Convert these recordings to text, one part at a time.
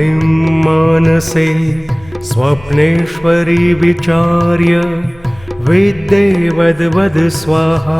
ह्रीं मानसे स्वप्नेश्वरी विचार्य विद्येवद्वद स्वाहा।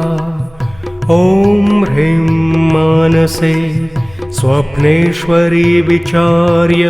ॐ ह्रीं मानसे स्वप्नेश्वरी विचार्य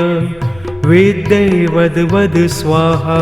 विद्येवद्वद स्वाहा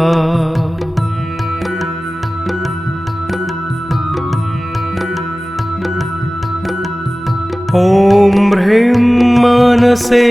ॐ ह्रीं मानसे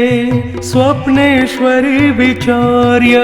स्वप्नेश्वरि विचार्य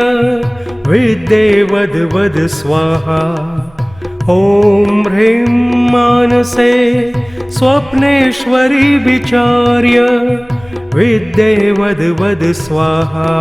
विद्येवद्वद स्वाहा। ॐ ह्रीं मानसे स्वप्नेश्वरि विचार्य विद्येवद्वद स्वाहा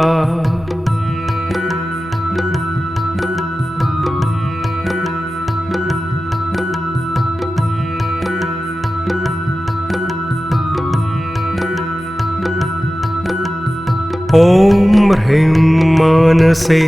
मानसे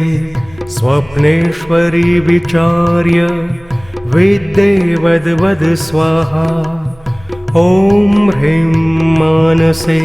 स्वप्नेश्वरी विचार्य विद्येवद्वद स्वाहा। ॐ ह्रीं मानसे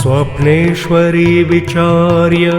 स्वप्नेश्वरी विचार्य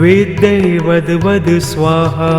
विद्येवद्वद स्वाहा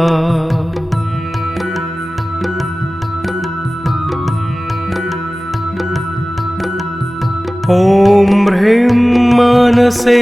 ॐ ह्रीं मानसे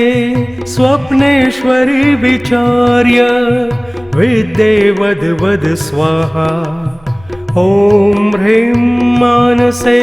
स्वप्नेश्वरि विचार्य विद्येवद्वद स्वाहा। ॐ ह्रीं मानसे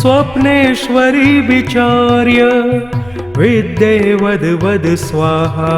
स्वप्नेश्वरि विचार्य विद्येवद्वद स्वाहा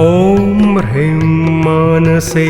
ॐ ह्रीं मानसे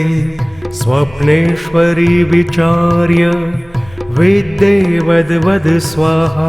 स्वप्नेश्वरी विचार्य विद्येवद्वद स्वाहा।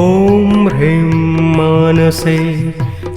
ॐ ह्रीं मानसे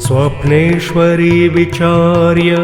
स्वप्नेश्वरी विचार्य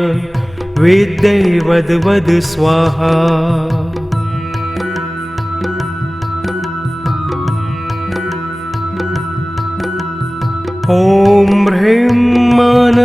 विद्येवद्वद स्वाहा। ॐ ह्रीं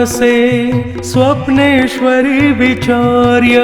मानसे स्वप्नेश्वरी विचार्य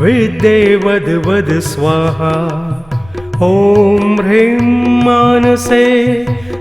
विद्येवद्वद स्वाहा। ॐ ह्रीं मानसे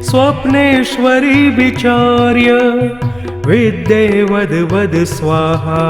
स्वप्नेश्वरी विचार्य विद्येवद्वद स्वाहा।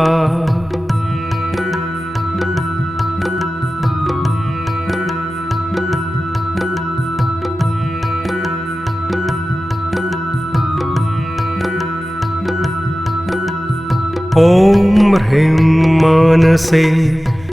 ह्रीं मानसे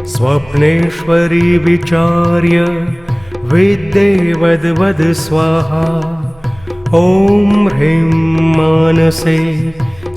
स्वप्नेश्वरी विचार्य विद्येवद्वद स्वाहा। ॐ ह्रीं मानसे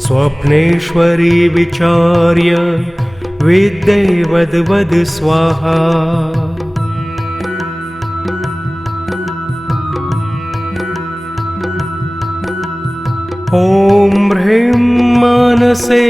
स्वप्नेश्वरी विचार्य विद्येवद्वद स्वाहा। ॐ ह्रीं मानसे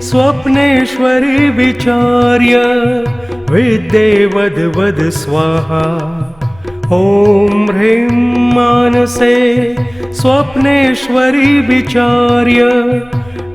स्वप्नेश्वरि विचार्य विद्येवद्वद स्वाहा। ॐ ह्रीं मानसे स्वप्नेश्वरि विचार्य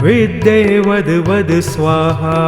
विद्येवद्वद स्वाहा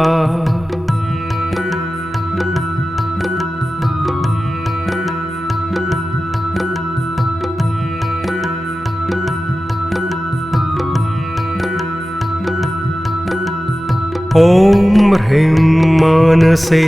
ॐ ह्रीं मानसे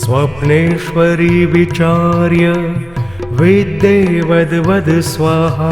स्वप्नेश्वरी विचार्य विद्येवद्वद स्वाहा।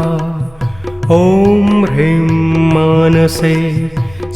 ॐ ह्रीं मानसे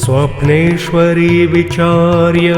स्वप्नेश्वरी विचार्य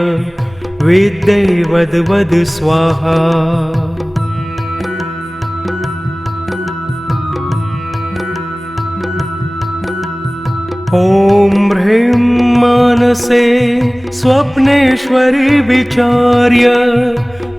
विद्येवद्वद स्वाहा ॐ ह्रीं मानसे स्वप्नेश्वरि विचार्य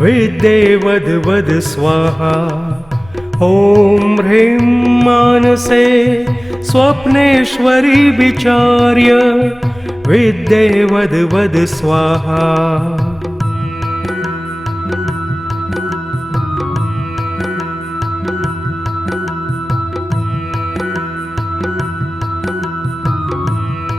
विद्येवद्वद स्वाहा। ॐ ह्रीं मानसे स्वप्नेश्वरि विचार्य विद्येवद्वद स्वाहा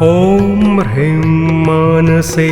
ॐ ह्रीं मानसे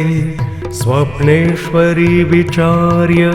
स्वप्नेश्वरी विचार्य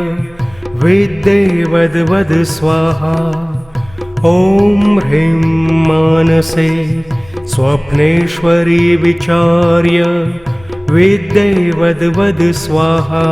विद्येवद्वद स्वाहा। ॐ ह्रीं मानसे स्वप्नेश्वरी विचार्य विद्येवद्वद स्वाहा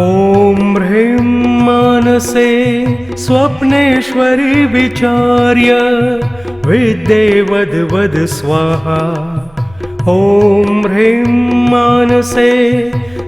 ॐ ह्रीं मानसे स्वप्नेश्वरी विचार्य विद्येवद्वद स्वाहा। ॐ ह्रीं मानसे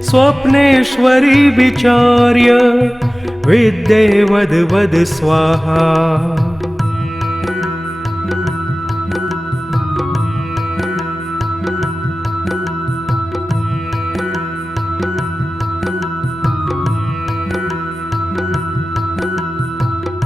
स्वप्नेश्वरी विचार्य विद्येवद्वद स्वाहा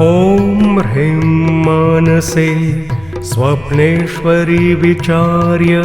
ॐ ह्रीं मानसे स्वप्नेश्वरी विचार्य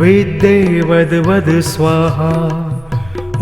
विद्येवद्वद स्वाहा।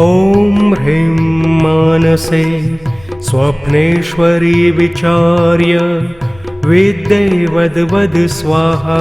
ॐ ह्रीं मानसे स्वप्नेश्वरी विचार्य विद्येवद्वद स्वाहा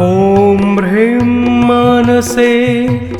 ॐ ह्रीं मानसे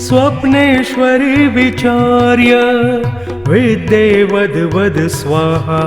स्वप्नेश्वरी विचार्य विद्येवद्वद स्वाहा।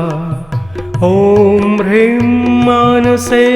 ॐ ह्रीं मानसे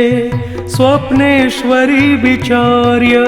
स्वप्नेश्वरी विचार्य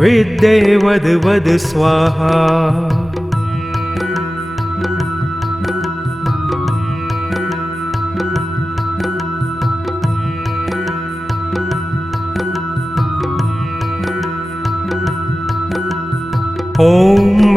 विद्येवद्वद स्वाहा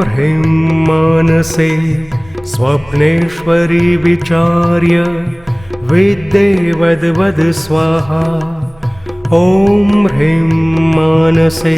ह्रीं मानसे स्वप्नेश्वरी विचार्य विद्येवद्वद स्वाहा। ॐ ह्रीं मानसे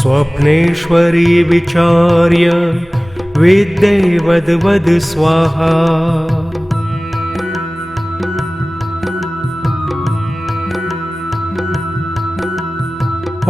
स्वप्नेश्वरी विचार्य विद्येवद्वद स्वाहा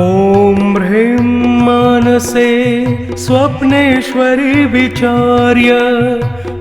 ॐ ह्रीं मानसे स्वप्नेश्वरी विचार्य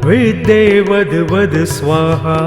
विद्येवद्वद स्वाहा।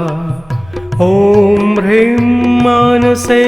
ॐ ह्रीं मानसे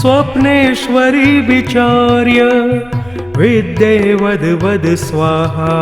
स्वप्नेश्वरी विचार्य विद्येवद्वद स्वाहा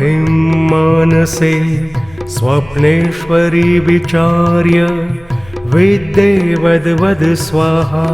ह्रीं मानसे स्वप्नेश्वरी विचार्य विद्येवद्वद स्वाहा।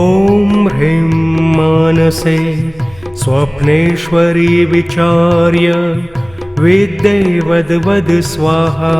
ॐ ह्रीं मानसे स्वप्नेश्वरी विचार्य विद्येवद्वद स्वाहा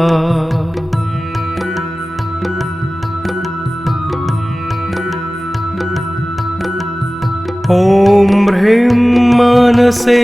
ॐ ह्रीं मानसे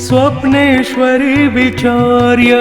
स्वप्नेश्वरी विचार्य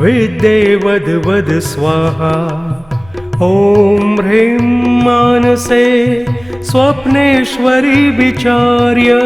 विद्येवद्वद स्वाहा। ॐ ह्रीं मानसे स्वप्नेश्वरी विचार्य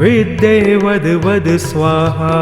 विद्येवद्वद स्वाहा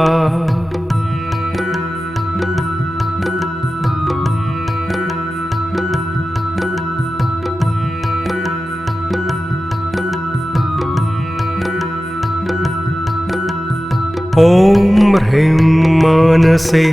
ॐ ह्रीं मानसे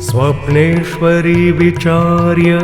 स्वप्नेश्वरी विचार्य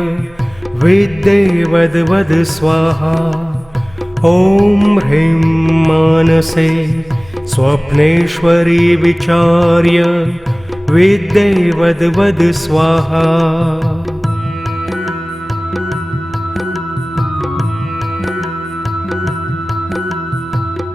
विद्येवद्वद स्वाहा। ॐ ह्रीं मानसे स्वप्नेश्वरी विचार्य विद्येवद्वद स्वाहा।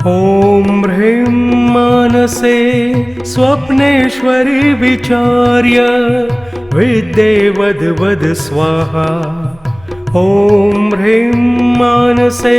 ॐ ह्रीं मानसे स्वप्नेश्वरी विचार्य विद्येवद्वद स्वाहा। ॐ ह्रीं मानसे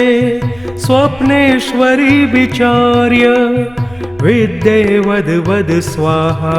स्वप्नेश्वरी विचार्य विद्येवद्वद स्वाहा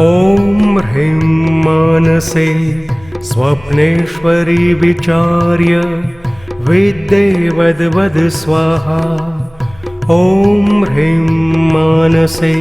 ॐ ह्रीं मानसे स्वप्नेश्वरी विचार्य विद्येवद्वद स्वाहा। ॐ ह्रीं मानसे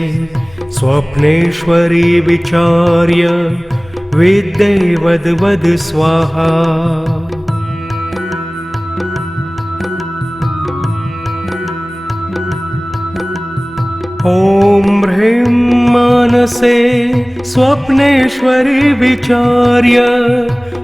स्वप्नेश्वरी विचार्य विद्येवद्वद स्वाहा। ॐ ह्रीं मानसे स्वप्नेश्वरि विचार्य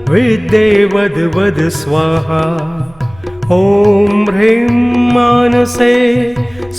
विद्येवद्वद स्वाहा। ॐ ह्रीं मानसे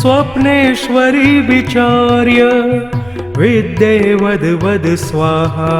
स्वप्नेश्वरि विचार्य विद्येवद्वद स्वाहा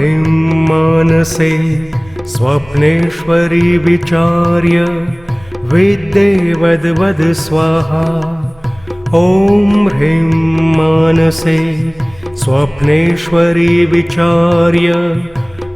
ह्रीं मानसे स्वप्नेश्वरी विचार्य विद्येवद्वद स्वाहा। ॐ ह्रीं मानसे स्वप्नेश्वरी विचार्य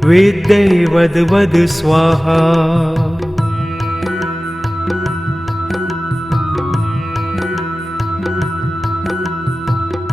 विद्येवद्वद स्वाहा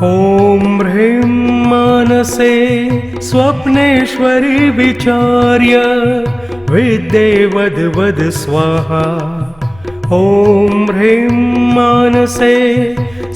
ॐ ह्रीं मानसे स्वप्नेश्वरि विचार्य विद्येवद्वद स्वाहा। ॐ ह्रीं मानसे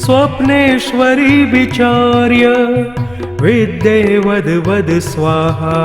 स्वप्नेश्वरि विचार्य विद्येवद्वद स्वाहा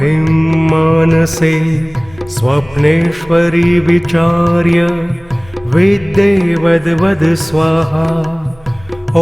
ह्रीं मानसे स्वप्नेश्वरी विचार्य विद्येवद्वद स्वाहा।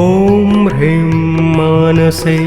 ॐ ह्रीं मानसे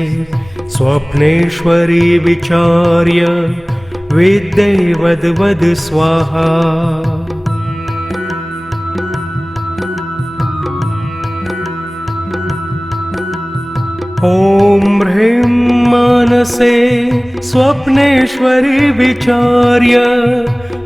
स्वप्नेश्वरी विचार्य विद्येवद्वद स्वाहा ॐ ह्रीं मानसे स्वप्नेश्वरि विचार्य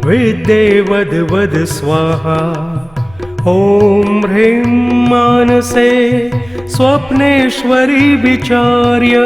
विद्येवद्वद स्वाहा। ॐ ह्रीं मानसे स्वप्नेश्वरि विचार्य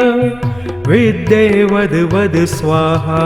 विद्येवद्वद स्वाहा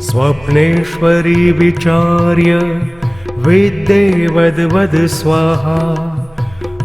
स्वप्नेश्वरी विचार्य विद्येवद्वद स्वाहा।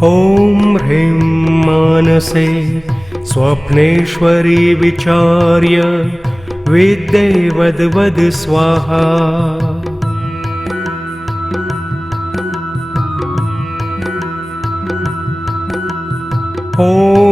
ॐ ह्रीं मानसे स्वप्नेश्वरी विचार्य विद्येवद्वद स्वाहा। ॐ